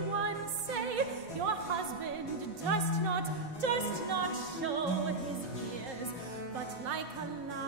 one say, Your husband does not, does not show his ears, but like a lion.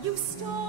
You stole.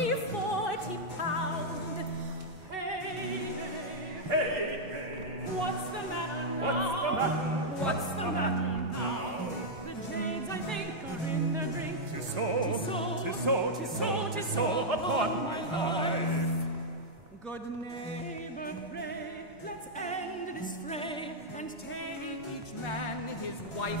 Good neighbor, pray, let's end this fray and take each man his wife.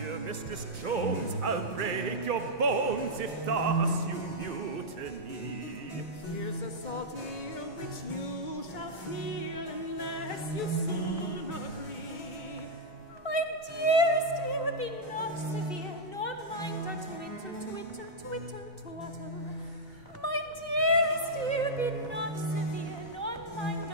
Dear Mistress Jones, I'll break your bones if thus you mutiny.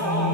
Oh.